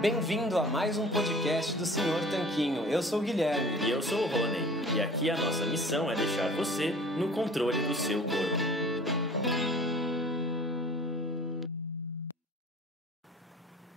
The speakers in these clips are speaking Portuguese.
Bem-vindo a mais um podcast do Senhor Tanquinho. Eu sou o Guilherme. E eu sou o Rony. E aqui a nossa missão é deixar você no controle do seu corpo.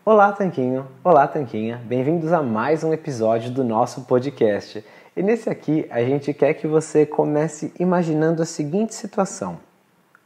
Olá, Tanquinho. Olá, Tanquinha. Bem-vindos a mais um episódio do nosso podcast. E nesse aqui, a gente quer que você comece imaginando a seguinte situação: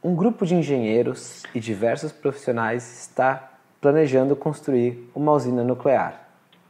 um grupo de engenheiros e diversos profissionais está planejando construir uma usina nuclear.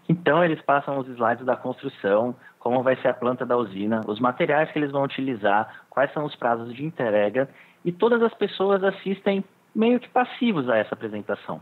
Então eles passam os slides da construção, como vai ser a planta da usina, os materiais que eles vão utilizar, quais são os prazos de entrega, e todas as pessoas assistem meio que passivos a essa apresentação.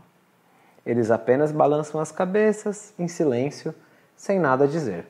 Eles apenas balançam as cabeças em silêncio, sem nada a dizer.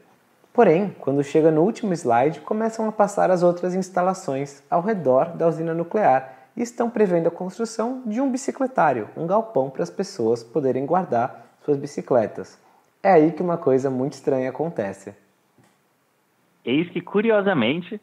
Porém, quando chega no último slide, começam a passar as outras instalações ao redor da usina nuclear e estão prevendo a construção de um bicicletário, um galpão para as pessoas poderem guardar suas bicicletas. É aí que uma coisa muito estranha acontece. Eis que, curiosamente,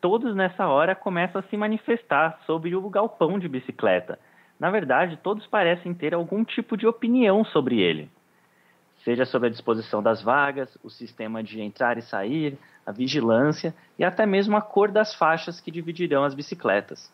todos nessa hora começam a se manifestar sobre o galpão de bicicleta. Na verdade, todos parecem ter algum tipo de opinião sobre ele. Seja sobre a disposição das vagas, o sistema de entrar e sair, a vigilância e até mesmo a cor das faixas que dividirão as bicicletas.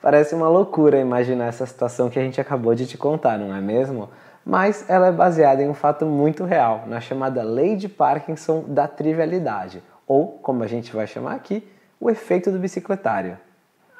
Parece uma loucura imaginar essa situação que a gente acabou de te contar, não é mesmo? Mas ela é baseada em um fato muito real, na chamada Lei de Parkinson da trivialidade, ou, como a gente vai chamar aqui, o efeito do bicicletário.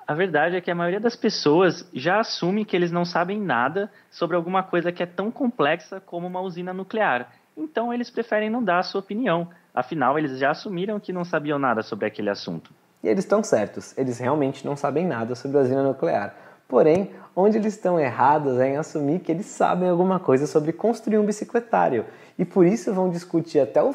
A verdade é que a maioria das pessoas já assume que eles não sabem nada sobre alguma coisa que é tão complexa como uma usina nuclear. Então eles preferem não dar a sua opinião. Afinal, eles já assumiram que não sabiam nada sobre aquele assunto. E eles estão certos, eles realmente não sabem nada sobre a usina nuclear. Porém, onde eles estão errados é em assumir que eles sabem alguma coisa sobre construir um bicicletário e por isso vão discutir até o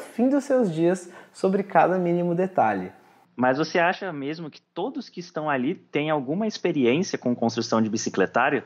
fim dos seus dias sobre cada mínimo detalhe. Mas você acha mesmo que todos que estão ali têm alguma experiência com construção de bicicletário?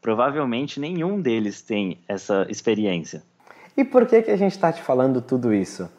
Provavelmente nenhum deles tem essa experiência. E por que, que a gente está te falando tudo isso?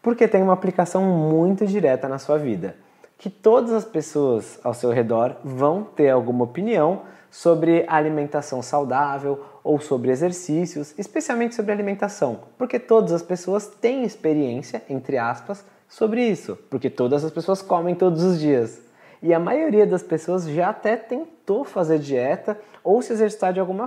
Porque tem uma aplicação muito direta na sua vida que todas as pessoas ao seu redor vão ter alguma opinião sobre alimentação saudável ou sobre exercícios, especialmente sobre alimentação, porque todas as pessoas têm experiência, entre aspas, sobre isso, porque todas as pessoas comem todos os dias. E a maioria das pessoas já até tentou fazer dieta ou se exercitar de alguma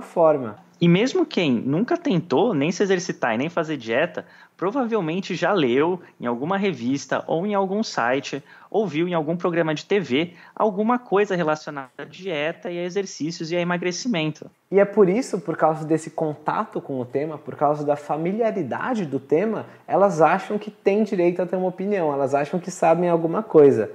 forma. E mesmo quem nunca tentou nem se exercitar e nem fazer dieta, provavelmente já leu em alguma revista ou em algum site, ou viu em algum programa de TV alguma coisa relacionada à dieta e a exercícios e a emagrecimento. E é por isso, por causa desse contato com o tema, por causa da familiaridade do tema, elas acham que têm direito a ter uma opinião, elas acham que sabem alguma coisa.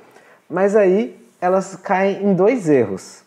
Mas aí elas caem em dois erros.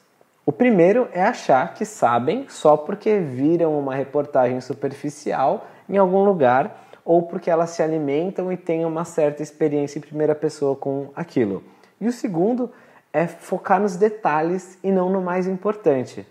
O primeiro é achar que sabem só porque viram uma reportagem superficial em algum lugar ou porque elas se alimentam e têm uma certa experiência em primeira pessoa com aquilo. E o segundo é focar nos detalhes e não no mais importante.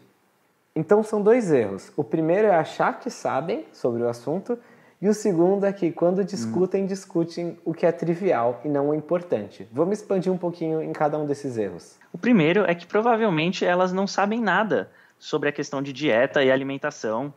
Então são dois erros. O primeiro é achar que sabem sobre o assunto e o segundo é que quando discutem, discutem o que é trivial e não o importante. Vamos expandir um pouquinho em cada um desses erros. O primeiro é que provavelmente elas não sabem nada sobre a questão de dieta e alimentação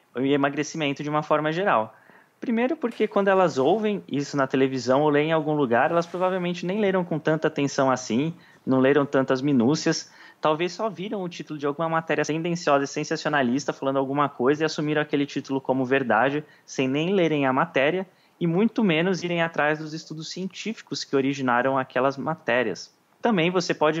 e emagrecimento de uma forma geral. Primeiro porque quando elas ouvem isso na televisão ou leem em algum lugar, elas provavelmente nem leram com tanta atenção assim, não leram tantas minúcias, talvez só viram o título de alguma matéria tendenciosa e sensacionalista falando alguma coisa e assumiram aquele título como verdade, sem nem lerem a matéria e muito menos irem atrás dos estudos científicos que originaram aquelas matérias. Também você pode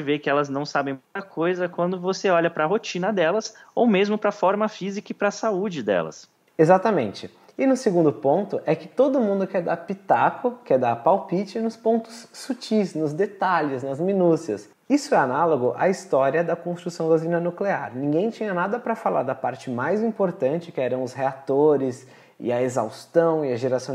ver que elas não sabem muita coisa quando você olha para a rotina delas ou mesmo para a forma física e para a saúde delas. Exatamente. E no segundo ponto é que todo mundo quer dar pitaco, quer dar palpite nos pontos sutis, nos detalhes, nas minúcias. Isso é análogo à história da construção da usina nuclear. Ninguém tinha nada para falar da parte mais importante, que eram os reatores e a exaustão e a geração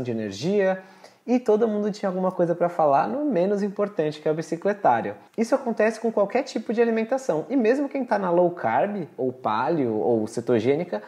de energia, e todo mundo tinha alguma coisa para falar no menos importante, que é o bicicletário. Isso acontece com qualquer tipo de alimentação, e mesmo quem está na low carb, ou paleo, ou cetogênica,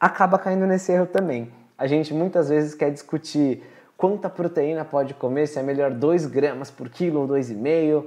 acaba caindo nesse erro também. A gente muitas vezes quer discutir quanta proteína pode comer, se é melhor 2 gramas por quilo ou 2,5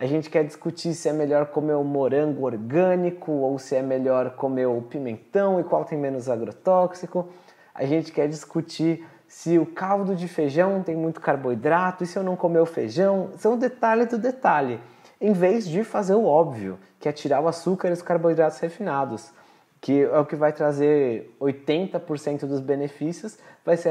a gente quer discutir se é melhor comer o morango orgânico ou se é melhor comer o pimentão e qual tem menos agrotóxico. A gente quer discutir se o caldo de feijão tem muito carboidrato, e se eu não comer o feijão, são o detalhe do detalhe, em vez de fazer o óbvio, que é tirar o açúcar e os carboidratos refinados, que é o que vai trazer 80% dos benefícios, vai ser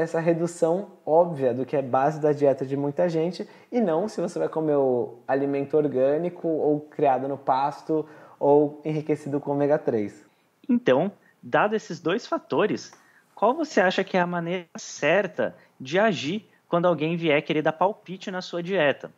essa redução óbvia do que é base da dieta de muita gente, e não se você vai comer o alimento orgânico ou criado no pasto ou enriquecido com ômega 3. Então, dado esses dois fatores, qual você acha que é a maneira certa de agir quando alguém vier querer dar palpite na sua dieta?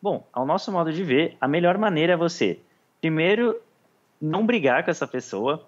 Bom, ao nosso modo de ver, a melhor maneira é você, primeiro, não brigar com essa pessoa,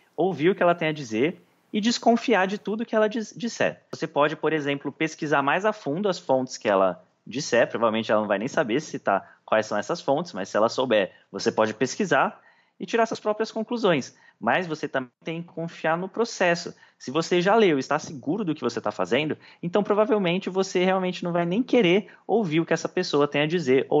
ouvir o que ela tem a dizer e desconfiar de tudo que ela disser. Você pode, por exemplo, pesquisar mais a fundo as fontes que ela disser, provavelmente ela não vai nem saber citar quais são essas fontes, mas se ela souber, você pode pesquisar e tirar suas próprias conclusões. Mas você também tem que confiar no processo. Se você já leu está seguro do que você está fazendo, então provavelmente você realmente não vai nem querer ouvir o que essa pessoa tem a dizer ou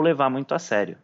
levar muito a sério.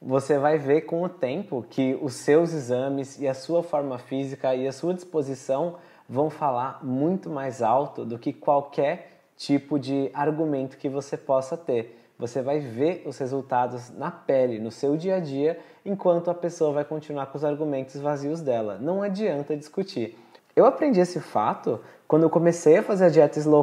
Você vai ver com o tempo que os seus exames e a sua forma física e a sua disposição vão falar muito mais alto do que qualquer tipo de argumento que você possa ter você vai ver os resultados na pele, no seu dia a dia, enquanto a pessoa vai continuar com os argumentos vazios dela. Não adianta discutir. Eu aprendi esse fato quando eu comecei a fazer a dieta slow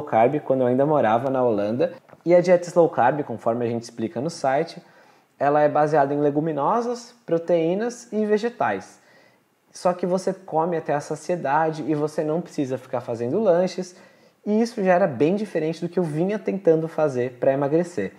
carb, quando eu ainda morava na Holanda. E a dieta slow carb, conforme a gente explica no site, ela é baseada em leguminosas, proteínas e vegetais. Só que você come até a saciedade e você não precisa ficar fazendo lanches, e isso já era bem diferente do que eu vinha tentando fazer para emagrecer.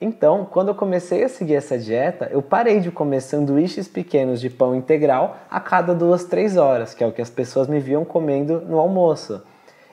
Então, quando eu comecei a seguir essa dieta, eu parei de comer sanduíches pequenos de pão integral a cada duas, três horas, que é o que as pessoas me viam comendo no almoço.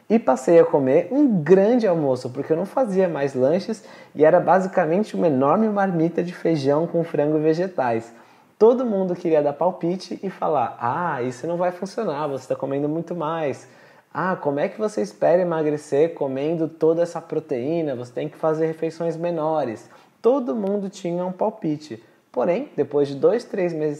E passei a comer um grande almoço, porque eu não fazia mais lanches e era basicamente uma enorme marmita de feijão com frango e vegetais. Todo mundo queria dar palpite e falar: ah, isso não vai funcionar, você está comendo muito mais. Ah, como é que você espera emagrecer comendo toda essa proteína? Você tem que fazer refeições menores. Todo mundo tinha um palpite. Porém, depois de dois, três meses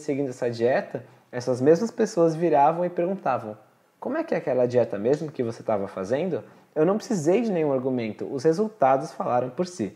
seguindo essa dieta, essas mesmas pessoas viravam e perguntavam: como é que é aquela dieta mesmo que você estava fazendo? Eu não precisei de nenhum argumento, os resultados falaram por si.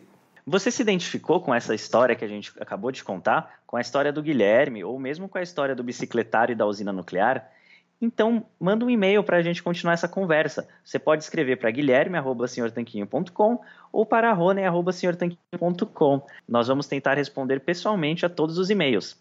Você se identificou com essa história que a gente acabou de contar, com a história do Guilherme, ou mesmo com a história do bicicletário e da usina nuclear? Então, manda um e-mail para a gente continuar essa conversa. Você pode escrever para guilherme.senhortanquinho.com ou para rone.senhortanquinho.com. Nós vamos tentar responder pessoalmente a todos os e-mails.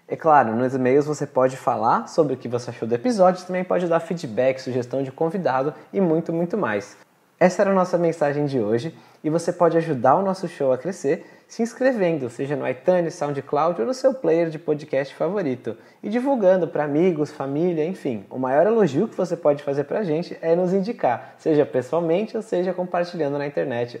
É claro, nos e-mails você pode falar sobre o que você achou do episódio, também pode dar feedback, sugestão de convidado e muito, muito mais. Essa era a nossa mensagem de hoje e você pode ajudar o nosso show a crescer se inscrevendo, seja no iTunes, SoundCloud ou no seu player de podcast favorito, e divulgando para amigos, família, enfim. O maior elogio que você pode fazer para a gente é nos indicar, seja pessoalmente ou seja compartilhando na internet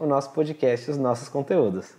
o nosso podcast os nossos conteúdos.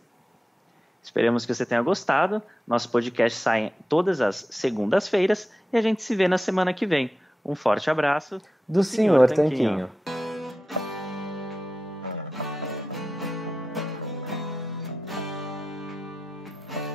Esperamos que você tenha gostado. Nosso podcast sai todas as segundas-feiras e a gente se vê na semana que vem. Um forte abraço do Senhor, Senhor Tanquinho. Tanquinho.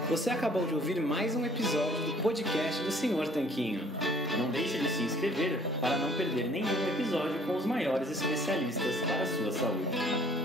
Você acabou de ouvir mais um episódio do podcast do Senhor Tanquinho. Não deixe de se inscrever para não perder nenhum episódio com os maiores especialistas para a sua saúde.